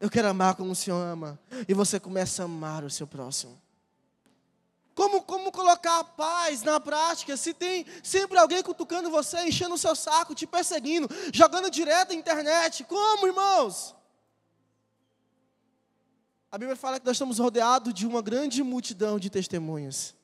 eu quero amar como o Senhor ama. E você começa a amar o seu próximo. Como, como colocar a paz na prática se tem sempre alguém cutucando você, enchendo o seu saco, te perseguindo, jogando direto na internet? Como, irmãos? A Bíblia fala que nós estamos rodeados de uma grande multidão de testemunhas.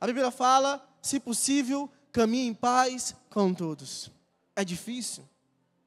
A Bíblia fala, se possível, caminhe em paz com todos. É difícil,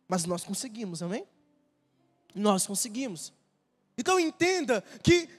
mas nós conseguimos, amém? Nós conseguimos. Então entenda que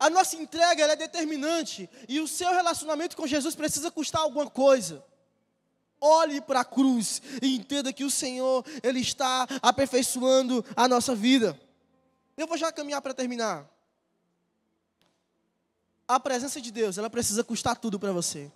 a nossa entrega é determinante e o seu relacionamento com Jesus precisa custar alguma coisa. olhe para a cruz e entenda que o Senhor, Ele está aperfeiçoando a nossa vida. Eu vou já caminhar para terminar. A presença de Deus, ela precisa custar tudo para você.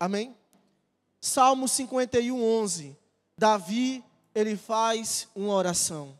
Amém? Salmo 51, 11. Davi, ele faz uma oração.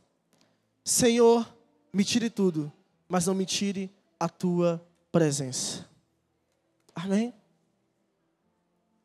Senhor, me tire tudo, mas não me tire a tua presença. Amém?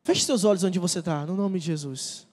Feche seus olhos onde você está, no nome de Jesus.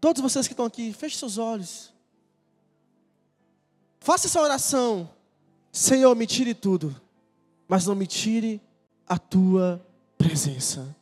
Todos vocês que estão aqui, feche seus olhos. Faça essa oração. Senhor, me tire tudo, mas não me tire a tua presença.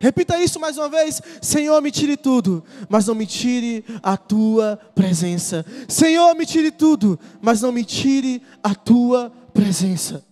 Repita isso mais uma vez. Senhor, me tire tudo, mas não me tire a tua presença. Senhor, me tire tudo, mas não me tire a tua presença.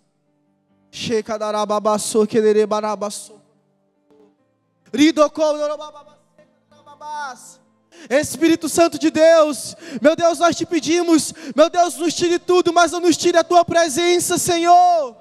Espírito Santo de Deus, meu Deus, nós te pedimos, meu Deus, nos tire tudo, mas não nos tire a tua presença, Senhor.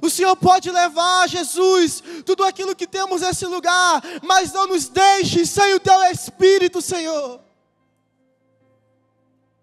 O Senhor pode levar, Jesus, tudo aquilo que temos nesse lugar, mas não nos deixe sem o teu Espírito, Senhor.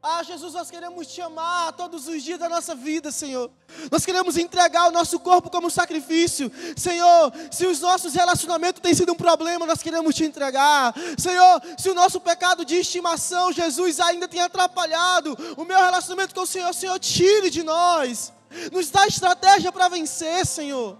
Ah, Jesus, nós queremos te amar todos os dias da nossa vida, Senhor. Nós queremos entregar o nosso corpo como sacrifício. Senhor, se os nossos relacionamentos têm sido um problema, nós queremos te entregar. Senhor, se o nosso pecado de estimação, Jesus, ainda tem atrapalhado o meu relacionamento com o Senhor, Senhor, tire de nós. Nos dá estratégia para vencer, Senhor.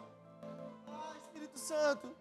Ah, Espírito Santo.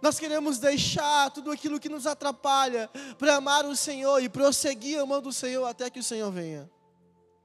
Nós queremos deixar tudo aquilo que nos atrapalha para amar o Senhor e prosseguir amando o Senhor até que o Senhor venha.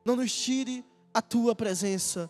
Não nos tire a tua presença.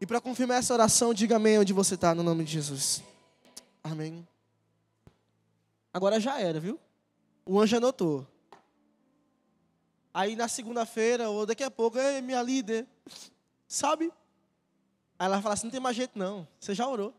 E para confirmar essa oração, diga amém onde você está, no nome de Jesus. Amém. Agora já era, viu? O anjo anotou. Aí na segunda-feira, ou daqui a pouco, é minha líder, sabe? Aí ela fala assim: não tem mais jeito não, você já orou.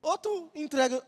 Ou tu entrega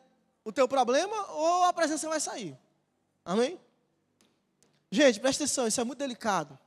o teu problema, ou a presença vai sair. Amém? Gente, presta atenção, isso é muito delicado.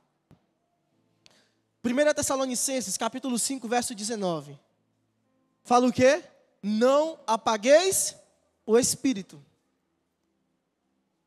1 Tessalonicenses, capítulo 5, verso 19. Fala o quê? Não apagueis o espírito.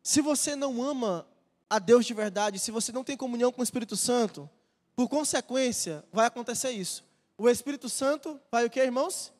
Se você não ama a Deus de verdade, se você não tem comunhão com o Espírito Santo, por consequência, vai acontecer isso. O Espírito Santo vai o que, irmãos?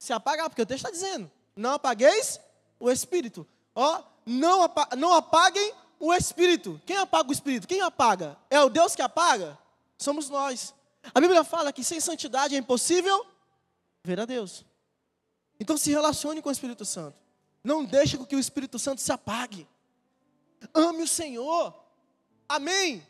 se apagar, porque o texto está dizendo: não apagueis o espírito. Ó, não, apa não apaguem o espírito. Quem apaga o espírito? Quem apaga? É o Deus que apaga? Somos nós. A Bíblia fala que sem santidade é impossível ver a Deus. Então se relacione com o Espírito Santo. Não deixe que o Espírito Santo se apague. Ame o Senhor. Amém.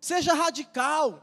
Seja radical.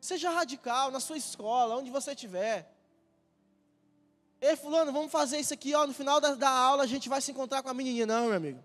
Seja radical na sua escola, onde você estiver. Ei, fulano, vamos fazer isso aqui, ó. No final da, da aula a gente vai se encontrar com a menininha. Não, meu amigo.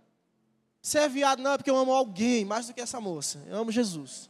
Você é viado, não, é porque eu amo alguém mais do que essa moça. Eu amo Jesus.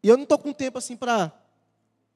E eu não estou com tempo assim para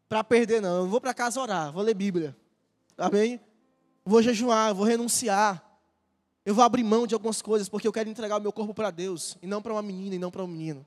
para perder, não. Eu vou para casa orar, vou ler Bíblia. Amém? Vou jejuar, vou renunciar. Eu vou abrir mão de algumas coisas porque eu quero entregar o meu corpo para Deus e não para uma menina e não para um menino.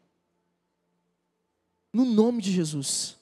No nome de Jesus.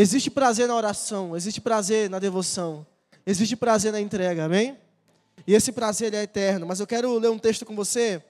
Existe prazer na oração, existe prazer na devoção, existe prazer na entrega, amém? E esse prazer é eterno. Mas eu quero ler um texto com você,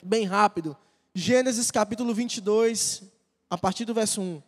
bem rápido. Gênesis capítulo 22, a partir do verso 1.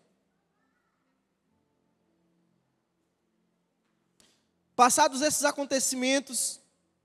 Passados esses acontecimentos,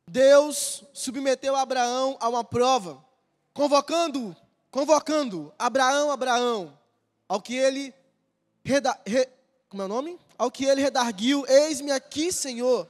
Deus submeteu Abraão a uma prova, convocando, convocando Abraão, Abraão, ao que ele reda, re, como é o nome? Ao que ele redarguiu, eis-me aqui, Senhor.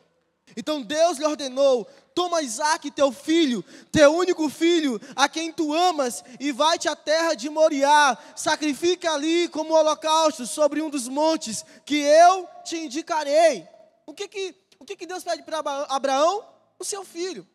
Então Deus lhe ordenou: toma Isaac, teu filho, teu único filho, a quem tu amas, e vai-te à terra de Moriá, sacrifica ali como holocausto sobre um dos montes que eu te indicarei. O que que, o que, que Deus pede para Abraão? O seu filho.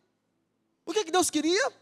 O que, que Deus queria?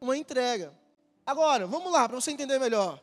Uma entrega. Agora, vamos lá, para você entender melhor.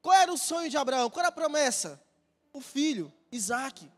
Qual era o sonho de Abraão? Qual era a promessa? O filho, Isaac.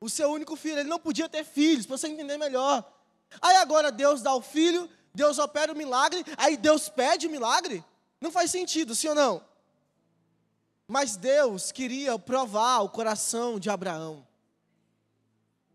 O seu único filho. Ele não podia ter filhos, para você entender melhor. Aí agora Deus dá o filho, Deus opera o milagre, aí Deus pede o milagre? Não faz sentido, sim ou não? Mas Deus queria provar o coração de Abraão.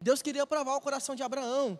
Deus queria provar o coração de Abraão.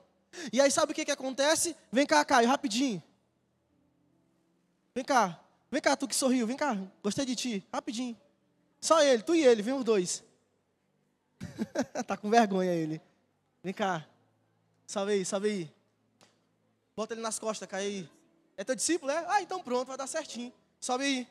E aí sabe o que, que acontece? Vem cá, Caio, rapidinho. Vem cá. Vem cá, tu que sorriu. Vem cá. Gostei de ti. Rapidinho. Só ele, tu e ele, vem os dois. tá com vergonha ele. Vem cá. Salve aí, salve aí. Bota ele nas costas, cai aí. É teu discípulo, é? Ah, então pronto, vai dar certinho. Sobe aí.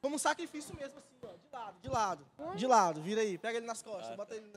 Como um sacrifício mesmo, assim, ó. De lado, de lado. De lado, vira aí. Pega ele nas costas. Bota ele.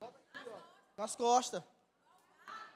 Bota aqui, ó. Nas costas.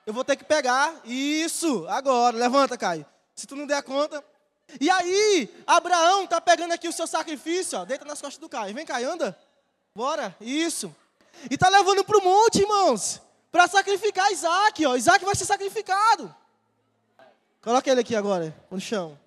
Eu vou ter que pegar. Isso, agora. Levanta, Caio. Se tu não der conta. E aí, Abraão tá pegando aqui o seu sacrifício, ó. Deita nas costas do Caio. Vem, Caio, anda. Bora. Isso. E tá levando para o monte, irmãos. Para sacrificar Isaac, ó. Isaac vai ser sacrificado. Coloca ele aqui agora, no chão.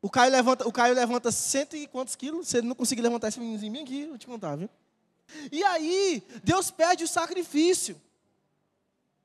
O Caio levanta, o Caio levanta cento e quantos quilos? Se ele não conseguir levantar esse meninozinho aqui, eu te contar, viu? E aí, Deus pede o sacrifício.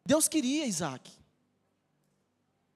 Deus queria Isaac.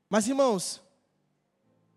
Mas, irmãos,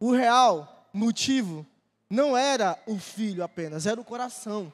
o real motivo não era o filho apenas, era o coração.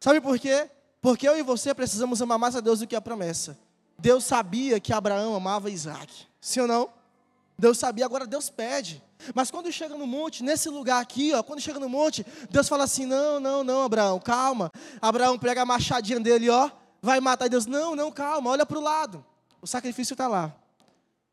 Sabe por quê? Porque eu e você precisamos amar mais a Deus do que a promessa. Deus sabia que Abraão amava Isaac. Sim ou não? Deus sabia, agora Deus pede. Mas quando chega no monte, nesse lugar aqui, ó, quando chega no monte, Deus fala assim: não, não, não, Abraão, calma. Abraão pega a machadinha dele, ó, vai matar Deus. Não, não, calma, olha para o lado. O sacrifício está lá.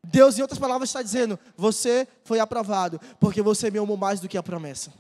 Deus, em outras palavras, está dizendo: você foi aprovado, porque você me amou mais do que a promessa.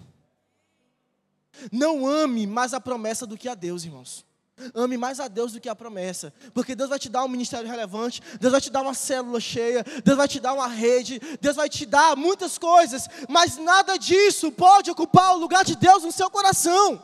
Não ame mais a promessa do que a Deus, irmãos. Ame mais a Deus do que a promessa, porque Deus vai te dar um ministério relevante, Deus vai te dar uma célula cheia, Deus vai te dar uma rede, Deus vai te dar muitas coisas, mas nada disso pode ocupar o lugar de Deus no seu coração.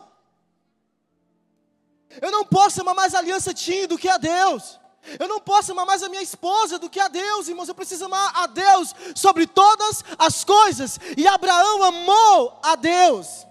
Eu não posso amar mais a aliança Tim do que a Deus. Eu não posso amar mais a minha esposa do que a Deus, irmãos. Eu preciso amar a Deus sobre todas as coisas. E Abraão amou a Deus.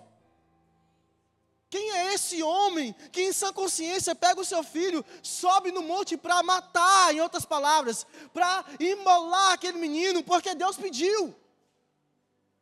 Quem é esse homem que, em sã consciência, pega o seu filho, sobe no monte para matar, em outras palavras, para imolar aquele menino, porque Deus pediu?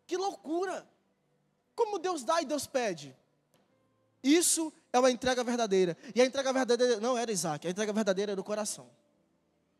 Que loucura! Como Deus dá e Deus pede? Isso é uma entrega verdadeira. E a entrega verdadeira não era Isaac, a entrega verdadeira era o coração.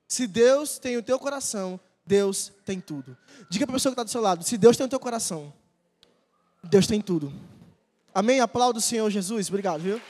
Se Deus tem o teu coração, Deus tem tudo. Diga para a pessoa que está do seu lado: se Deus tem o teu coração, Deus tem tudo. Amém? Aplauda o Senhor Jesus. Obrigado, viu?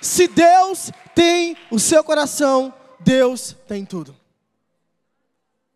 Se Deus tem o seu coração, Deus tem tudo.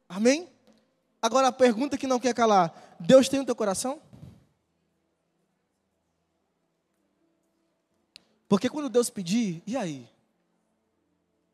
Amém? Agora a pergunta que não quer calar: Deus tem o teu coração? Porque quando Deus pedir, e aí?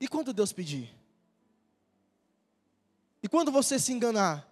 E quando Deus pedir? E quando você se enganar?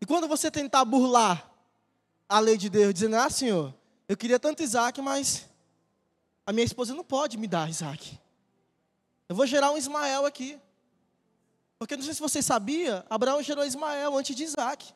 E quando você tentar burlar a lei de Deus, dizendo: Ah, Senhor, eu queria tanto Isaac, mas a minha esposa não pode me dar Isaac. Eu vou gerar um Ismael aqui. Porque não sei se você sabia, Abraão gerou Ismael antes de Isaac.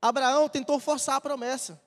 Abraão tentou forçar a promessa.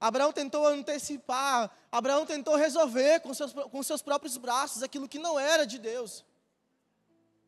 Abraão tentou antecipar. Abraão tentou resolver com seus, com seus próprios braços aquilo que não era de Deus.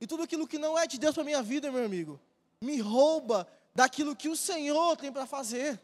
E tudo aquilo que não é de Deus para a minha vida, meu amigo, me rouba daquilo que o Senhor tem para fazer.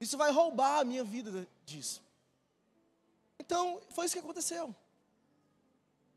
Isso vai roubar a minha vida disso. Então, foi isso que aconteceu.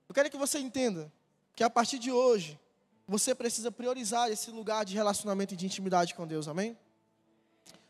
Eu quero que você entenda que a partir de hoje, você precisa priorizar esse lugar de relacionamento e de intimidade com Deus, amém?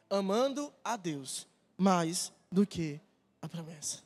Amando a Deus mais do que a promessa.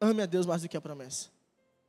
Ame a Deus mais do que a promessa.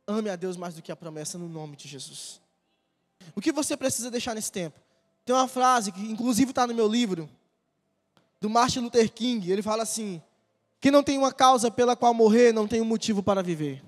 Ame a Deus mais do que a promessa no nome de Jesus. O que você precisa deixar nesse tempo? Tem uma frase que, inclusive, está no meu livro, do Martin Luther King, ele fala assim: quem não tem uma causa pela qual morrer, não tem um motivo para viver.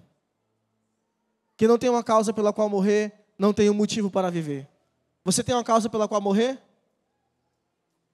Quem não tem uma causa pela qual morrer, não tem um motivo para viver. Você tem uma causa pela qual morrer?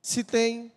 Se tem,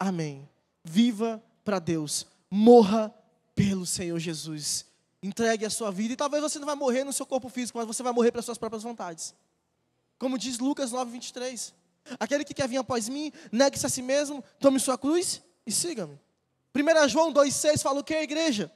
amém. Viva para Deus. Morra pelo Senhor Jesus. Entregue a sua vida. E talvez você não vai morrer no seu corpo físico, mas você vai morrer pelas suas próprias vontades. Como diz Lucas 9, 23. Aquele que quer vir após mim, negue-se a si mesmo, tome sua cruz e siga-me. 1 João 2,6 fala o que, igreja?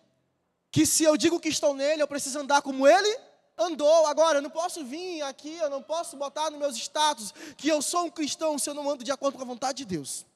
Que se eu digo que estou nele, eu preciso andar como ele andou. Agora, eu não posso vir aqui, eu não posso botar nos meus status que eu sou um cristão se eu não ando de acordo com a vontade de Deus.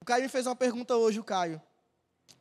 O Caio me fez uma pergunta hoje, o Caio.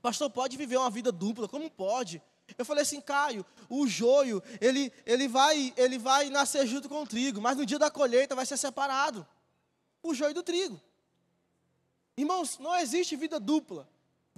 Pastor, pode viver uma vida dupla? Como pode? Eu falei assim, Caio, o joio, ele, ele, vai, ele vai nascer junto com o trigo, mas no dia da colheita vai ser separado. O joio do trigo. Irmãos, não existe vida dupla.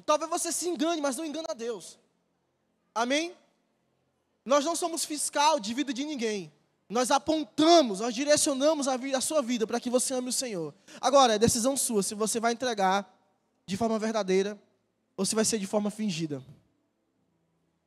Talvez você se engane, mas não engana a Deus. Amém? Nós não somos fiscal de vida de ninguém. Nós apontamos, nós direcionamos a, vida, a sua vida para que você ame o Senhor. Agora, é decisão sua se você vai entregar de forma verdadeira ou se vai ser de forma fingida.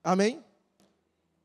Amém?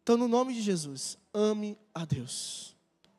Então, no nome de Jesus, ame a Deus.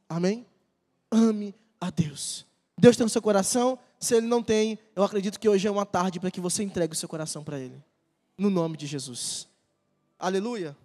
Amém? Ame a Deus. Deus tem o seu coração. Se Ele não tem, eu acredito que hoje é uma tarde para que você entregue o seu coração para Ele. No nome de Jesus. Aleluia.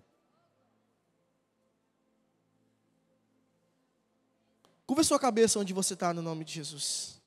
Curva sua cabeça onde você está no nome de Jesus.